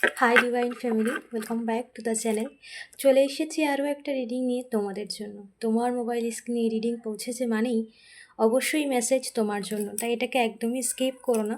Hi divine family welcome back to the channel চলে এসেছি আরও একটা রিডিং নিয়ে তোমাদের জন্য। তোমার মোবাইল স্ক্রিনে রিডিং পৌঁছেছে মানেই অবশ্যই মেসেজ তোমার জন্য। তাই এটাকে একদমই স্কিপ করো না।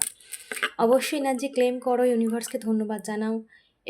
অবশ্যই না যে ক্লেম করো ইউনিভার্সকে ধন্যবাদ জানাও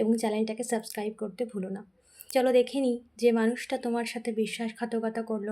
এবং চ্যানেলটাকে সাবস্ক্রাইব করতে ভুলো না। চলো দেখে নিই যে মানুষটা তোমার সাথে বিশ্বাসঘাতকতা করল,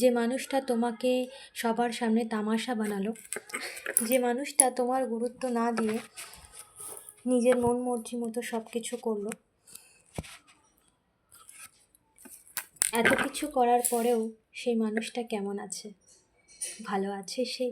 যে মানুষটা তোমাকে সবার সামনে তামাশা বানালো, যে মানুষটা তোমার গুরুত্ব না দিয়ে নিজের মন মর্জি মতো সব কিছু করল। এত কিছু করার পরেও সেই মানুষটা কেমন আছে? ভালো আছে সে?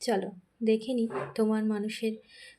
চলো, দেখে নি তোমার মানুষের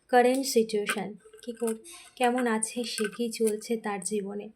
কারেন্ট সিচুয়েশান কী কর, কেমন আছে সে, কী চলছে তার জীবনে?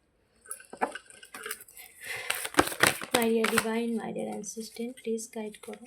My dear divine my dear assistant please guide করো।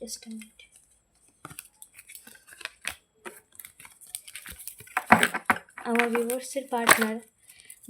জাস্ট আমার ভিউয়ার্সের পার্টনার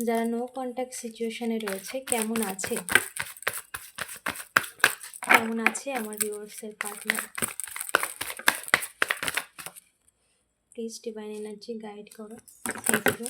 যারা নো কন্ট্যাক্ট সিচুয়েশানে রয়েছে, কেমন আছে? কেমন আছে আমার ভিউয়ার্সের partner please divine energy guide করো। Thank you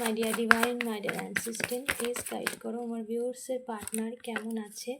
my dear divine my dear assistant please guide করো। আমার ভিউয়ার্সের পার্টনার কেমন আছে?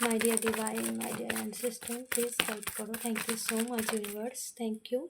my dear divine my dear ancestor please guide করো thank you so much universe thank you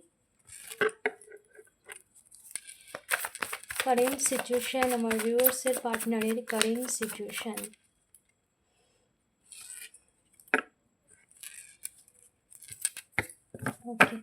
current situation আমার ভিউয়ার্সের পার্টনারের কারেন্ট সিচুয়েশন ওকে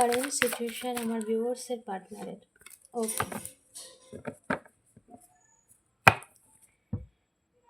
Current situation আমার ভিউয়ার্সের পার্টনারের okay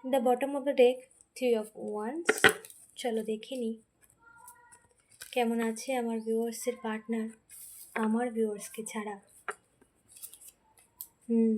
the bottom of the deck three of wands চলো দেখে নিই কেমন আছে আমার ভিউয়ার্সের পার্টনার আমার ভিউয়ার্সকে ছাড়া। হুম।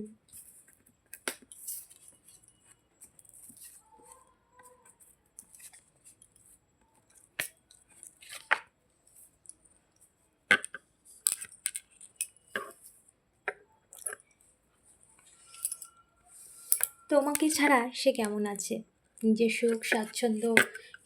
তোমাকে ছাড়া সে কেমন আছে? নিজের সুখ, স্বাচ্ছন্দ্য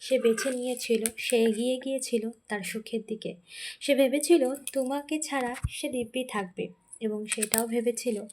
সে বেছে নিয়েছিল, সে এগিয়ে গিয়েছিল তার সুখের দিকে। সে ভেবেছিল তোমাকে ছাড়া সে দিব্যি থাকবে এবং সেটাও ভেবেছিল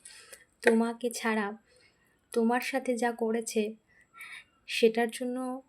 তোমাকে ছাড়া তোমার সাথে যা করেছে সেটার জন্য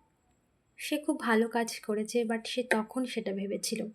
সে খুব ভালো কাজ করেছে বাট সে তখন সেটা ভেবেছিল।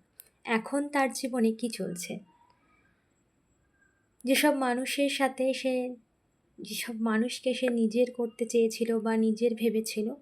এখন তার জীবনে কি চলছে? যেসব মানুষের সাথে সে যেসব মানুষকে সে নিজের করতে চেয়েছিল বা নিজের ভেবেছিল,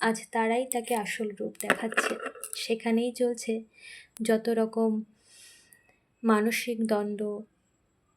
আজ তারাই তাকে আসল রূপ দেখাচ্ছে। সেখানেই চলছে যত রকম মানসিক দ্বন্দ্ব,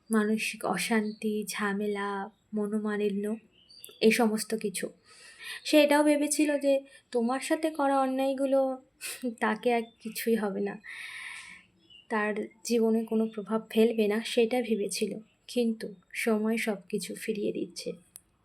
মানসিক অশান্তি, ঝামেলা, মনোমালিন্য এই সমস্ত কিছু। সে এটাও ভেবেছিল যে তোমার সাথে করা অন্যায়গুলো তাকে আর কিছুই হবে না। তার জীবনে কোনো প্রভাব ফেলবে না, সেটা ভেবেছিল। কিন্তু সময় সব কিছু ফিরিয়ে দিচ্ছে।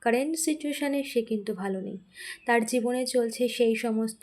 কারেন্ট সিচুয়েশানে সে কিন্তু ভালো নেই। তার জীবনে চলছে সেই সমস্ত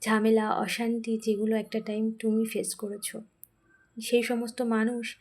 ঝামেলা, অশান্তি যেগুলো একটা টাইম তুমি ফেস করেছ। সেই সমস্ত মানুষ,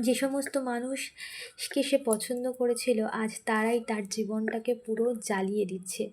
যে সমস্ত মানুষকে সে পছন্দ করেছিল, আজ তারাই তার জীবনটাকে পুরো জ্বালিয়ে দিচ্ছে।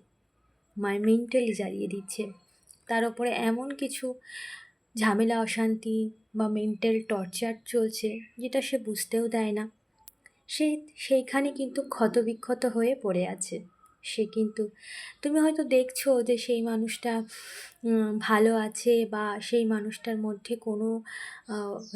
মাই মেন্টালি জ্বালিয়ে দিচ্ছে। তার উপরে এমন কিছু ঝামেলা, অশান্তি বা মেন্টাল টর্চার চলছে যেটা সে বুঝতেও দেয় না। সে সেইখানে কিন্তু ক্ষতবিক্ষত হয়ে পড়ে আছে। সে কিন্তু, তুমি হয়তো দেখছ যে সেই মানুষটা ভালো আছে বা সেই মানুষটার মধ্যে কোনো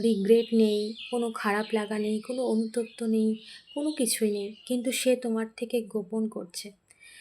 রিগ্রেট নেই, কোনো খারাপ লাগা নেই, কোনো অনুতপ্ত নেই, কোনো কিছুই নেই। কিন্তু সে তোমার থেকে গোপন করছে।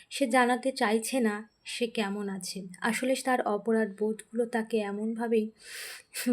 সে জানাতে চাইছে না সে কেমন আছে? আসলে তার অপরাধ বোধগুলো তাকে এমনভাবেই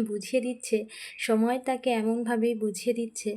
বুঝিয়ে দিচ্ছে, সময় তাকে এমনভাবেই বুঝিয়ে দিচ্ছে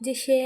যে সে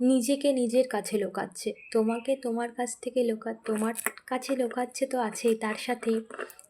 নিজেকে নিজের কাছে লোকাচ্ছে। তোমাকে তোমার কাছ থেকে লোকা, তোমার কাছে লোকাচ্ছে তো আছেই, তার সাথে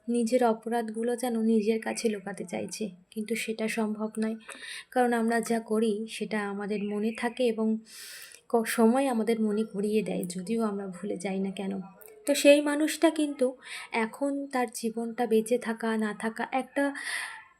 নিজের অপরাধগুলো যেন নিজের কাছে লোকাতে চাইছে। কিন্তু সেটা সম্ভব নয়। কারণ আমরা যা করি সেটা আমাদের মনে থাকে এবং সময় আমাদের মনে করিয়ে দেয়, যদিও আমরা ভুলে যাই না কেন। তো সেই মানুষটা কিন্তু এখন তার জীবনটা বেঁচে থাকা, না থাকা একটা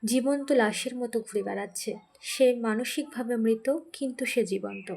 জীবন্ত লাশের মতো ঘুরে বেড়াচ্ছে। সে মানসিকভাবে মৃত, কিন্তু সে জীবন্ত।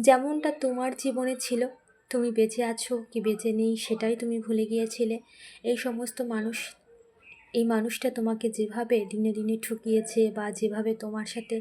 যেমনটা তোমার জীবনে ছিল, তুমি বেঁচে আছো কি বেঁচে নেই সেটাই তুমি ভুলে গিয়েছিলে। এই সমস্ত মানুষ এই মানুষটা তোমাকে যেভাবে দিনে দিনে ঠকিয়েছে বা যেভাবে তোমার সাথে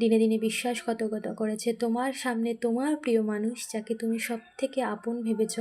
দিনে দিনে বিশ্বাসঘাতকতা করেছে, তোমার সামনে তোমার প্রিয় মানুষ যাকে তুমি সব থেকে আপন ভেবেছ,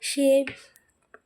সে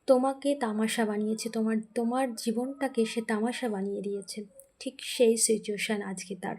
তোমাকে তামাশা বানিয়েছে, তোমার তোমার জীবনটাকে সে তামাশা বানিয়ে দিয়েছে। ঠিক সেই সিচুয়েশান আজকে তার।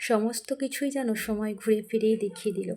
সমস্ত কিছুই যেন সময় ঘুরে ফিরেই দেখিয়ে দিল।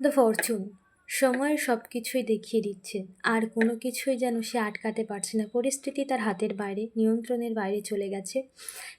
দ্য ফরচুন সময় সব কিছুই দেখিয়ে দিচ্ছে। আর কোনো কিছুই যেন সে আটকাতে পারছে না। পরিস্থিতি তার হাতের বাইরে, নিয়ন্ত্রণের বাইরে চলে গেছে।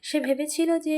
সে ভেবেছিল যে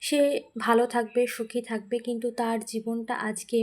সে ভালো থাকবে, সুখী থাকবে, কিন্তু তার জীবনটা আজকে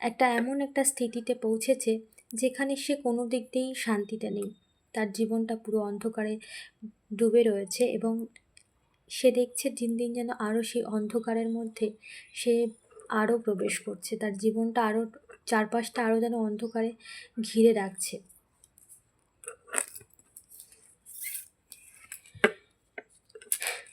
একটা এমন একটা স্থিতিতে পৌঁছেছে, যেখানে সে কোনো দিক দিয়েই শান্তিতে নেই। তার জীবনটা পুরো অন্ধকারে ডুবে রয়েছে এবং সে দেখছে দিন দিন যেন আরও সেই অন্ধকারের মধ্যে সে আরও প্রবেশ করছে। তার জীবনটা আরও চারপাশটা আরও যেন অন্ধকারে ঘিরে রাখছে।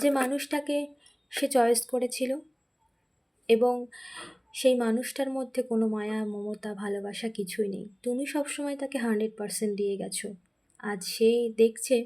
যে মানুষটাকে সে চয়েস করেছিল এবং সেই মানুষটার মধ্যে কোনো মায়া, মমতা, ভালোবাসা কিছুই নেই। তুমি সবসময় তাকে হান্ড্রেড পারসেন্ট দিয়ে গেছো। আজ সে দেখছে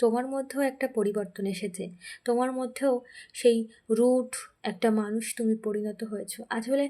তোমার মধ্যেও একটা পরিবর্তন এসেছে। তোমার মধ্যেও সেই রুট একটা মানুষ তুমি পরিণত হয়েছো। আসলে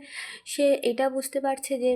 সে এটা বুঝতে পারছে যে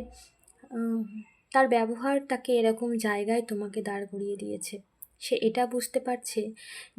তার ব্যবহার তাকে এরকম জায়গায় তোমাকে দাঁড় করিয়ে দিয়েছে। সে এটা বুঝতে পারছে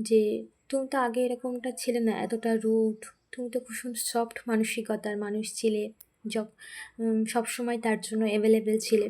যে, তুমি তো আগে এরকমটা ছিলে না, এতটা রুট। তুমি তো ভীষণ সফট মানসিকতার মানুষ ছিলে সব সময় তার জন্য অ্যাভেলেবেল ছিলে।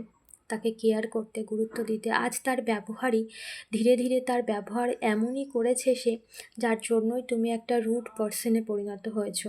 তাকে কেয়ার করতে, গুরুত্ব দিতে, আজ তার ব্যবহারই ধীরে ধীরে তার ব্যবহার এমনই করেছে সে, যার জন্যই তুমি একটা রুট পার্সনে পরিণত হয়েছ।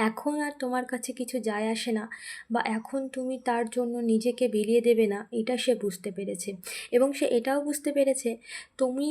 এখন আর তোমার কাছে কিছু যায় আসে না বা এখন তুমি তার জন্য নিজেকে বিলিয়ে দেবে না, এটা সে বুঝতে পেরেছে। এবং সে এটাও বুঝতে পেরেছে, তুমি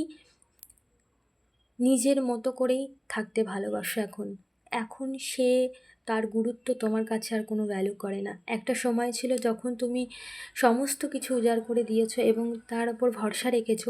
নিজের মতো করেই থাকতে ভালোবাসো এখন। এখন সে তার গুরুত্ব তোমার কাছে আর কোনো ভ্যালু করে না। একটা সময় ছিল যখন তুমি সমস্ত কিছু উজাড় করে দিয়েছ এবং তার ওপর ভরসা রেখেছো,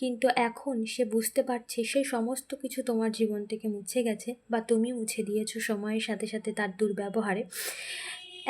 কিন্তু এখন সে বুঝতে পারছে সেই সমস্ত কিছু তোমার জীবন থেকে মুছে গেছে বা তুমি মুছে দিয়েছ সময়ের সাথে সাথে তার দুর্ব্যবহারে।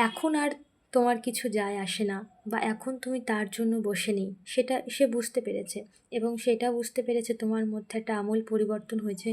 এখন আর তোমার কিছু যায় আসে না বা এখন তুমি তার জন্য বসে নেই, সেটা সে বুঝতে পেরেছে। এবং সেটা বুঝতে পেরেছে তোমার মধ্যে একটা আমূল পরিবর্তন হয়েছে।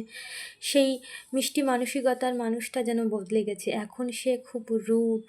সেই মিষ্টি মানসিকতার মানুষটা যেন বদলে গেছে। এখন সে খুব রুট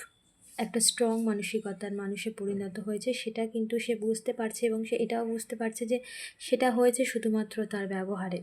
একটা স্ট্রং মানসিকতার মানুষে পরিণত হয়েছে। সেটা কিন্তু সে বুঝতে পারছে এবং সে এটাও বুঝতে পারছে যে সেটা হয়েছে শুধুমাত্র তার ব্যবহারে।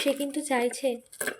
সে কিন্তু চাইছে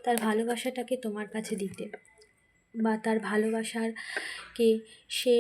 তার ভালোবাসাটাকে তোমার কাছে দিতে বা তার ভালোবাসারকে সে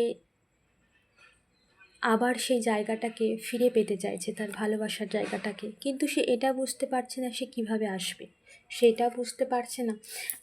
আবার সেই জায়গাটাকে ফিরে পেতে চাইছে, তার ভালোবাসার জায়গাটাকে। কিন্তু সে এটা বুঝতে পারছে না সে কীভাবে আসবে। সেটা বুঝতে পারছে না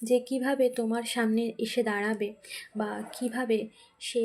যে কীভাবে তোমার সামনে এসে দাঁড়াবে বা কীভাবে সে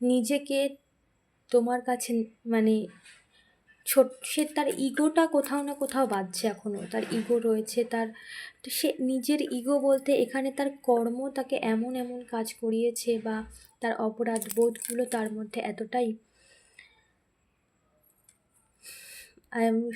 নিজেকে তোমার কাছে মানে ছোট, সে তার ইগোটা কোথাও না কোথাও বাজছে এখনও তার ইগো রয়েছে, তার, সে নিজের ইগো বলতে এখানে তার কর্ম তাকে এমন এমন কাজ করিয়েছে বা তার অপরাধ বোধগুলো তার মধ্যে এতটাই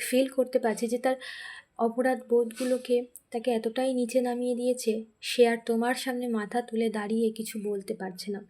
ফিল করতে পারছি যে তার অপরাধ বোধগুলোকে তাকে এতটাই নিচে নামিয়ে দিয়েছে, সে আর তোমার সামনে মাথা তুলে দাঁড়িয়ে কিছু বলতে পারছে না।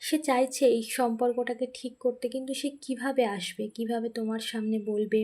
সে চাইছে এই সম্পর্কটাকে ঠিক করতে, কিন্তু সে কীভাবে আসবে? কীভাবে তোমার সামনে বলবে?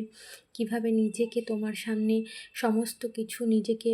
কীভাবে নিজেকে তোমার সামনে সমস্ত কিছু নিজেকে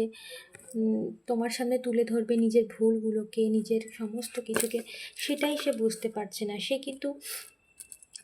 তোমার সামনে তুলে ধরবে নিজের ভুলগুলোকে, নিজের সমস্ত কিছুকে? সেটাই সে বুঝতে পারছে না। সে কিন্তু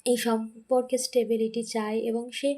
এই সম্পর্কে স্টেবিলিটি চায় এবং সে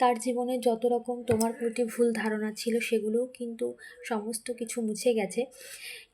তার জীবনে যত রকম তোমার প্রতি ভুল ধারণা ছিল, সেগুলোও কিন্তু সমস্ত কিছু মুছে গেছে।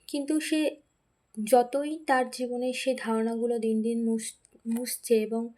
কিন্তু সে যতই তার জীবনে সে ধারণাগুলো দিন দিন মুছ, মুছছে এবং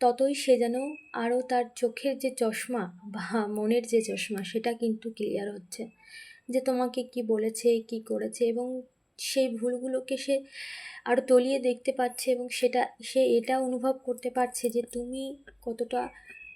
ততই সে যেন আরও তার চোখের যে চশমা বা মনের যে চশমা, সেটা কিন্তু ক্লিয়ার হচ্ছে। যে তোমাকে কি বলেছে, কি করেছে এবং সেই ভুলগুলোকে সে আরও তলিয়ে দেখতে পাচ্ছে এবং সেটা, সে এটা অনুভব করতে পারছে যে তুমি কতটা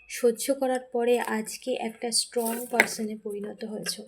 সহ্য করার পরে আজকে একটা স্ট্রং পার্সনে পরিণত হয়েছ।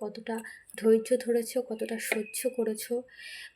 কতটা ধৈর্য ধরেছো, কতটা সহ্য করেছ,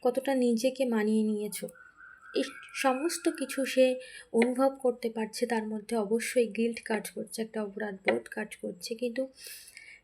কতটা নিজেকে মানিয়ে নিয়েছো, এই সমস্ত কিছু সে অনুভব করতে পারছে। তার মধ্যে অবশ্যই গিল্ট কাজ করছে, একটা অপরাধ বোধ কাজ করছে। কিন্তু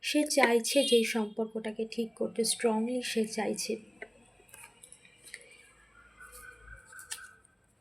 সে চাইছে যে সম্পর্কটাকে ঠিক করতে স্ট্রংলি সে চাইছে।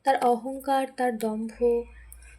তার অহংকার, তার দম্ভ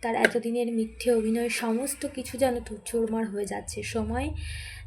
তার এতদিনের মিথ্যে অভিনয় সমস্ত কিছু যেন চোরমার হয়ে যাচ্ছে। সময়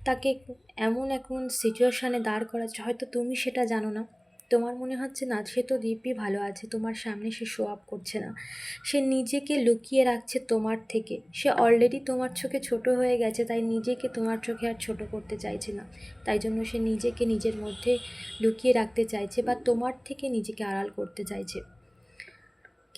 তাকে এমন এখন সিচুয়েশানে দাঁড় করাচ্ছে, হয়তো তুমি সেটা জানো না। তোমার মনে হচ্ছে, না, সে তো দিব্যি ভালো আছে, তোমার সামনে সে শো আপ করছে না। সে নিজেকে লুকিয়ে রাখছে তোমার থেকে। সে অলরেডি তোমার চোখে ছোট হয়ে গেছে, তাই নিজেকে তোমার চোখে আর ছোট করতে চাইছে না। তাই জন্য সে নিজেকে নিজের মধ্যে লুকিয়ে রাখতে চাইছে বা তোমার থেকে নিজেকে আড়াল করতে চাইছে।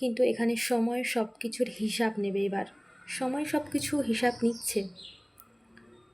কিন্তু এখানে সময় সব কিছুর হিসাব নেবে এবার। সময় সব কিছু হিসাব নিচ্ছে।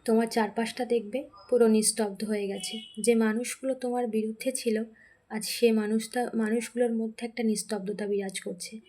তোমার চারপাশটা দেখবে, পুরো নিস্তব্ধ হয়ে গেছে। যে মানুষগুলো তোমার বিরুদ্ধে ছিল, আজ সে মানুষটা, মানুষগুলোর মধ্যে একটা নিস্তব্ধতা বিরাজ করছে।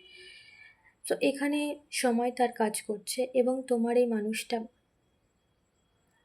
তো এখানে সময় তার কাজ করছে এবং তোমার এই মানুষটা,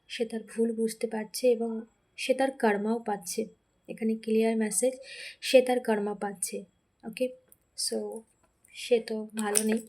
সে তার ভুল বুঝতে পারছে এবং সে তার কর্মাও পাচ্ছে। এখানে ক্লিয়ার মেসেজ সে তার কর্মা পাচ্ছে। ওকে সো সে তো ভালো নেই।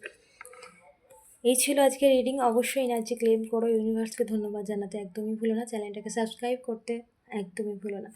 এই ছিল আজকে রিডিং অবশ্যই এনার্জি ক্লেম করো। ইউনিভার্সকে ধন্যবাদ জানাতে একদমই ভুলো না। চ্যানেলটাকে সাবস্ক্রাইব করতে একদমই ভুলো না।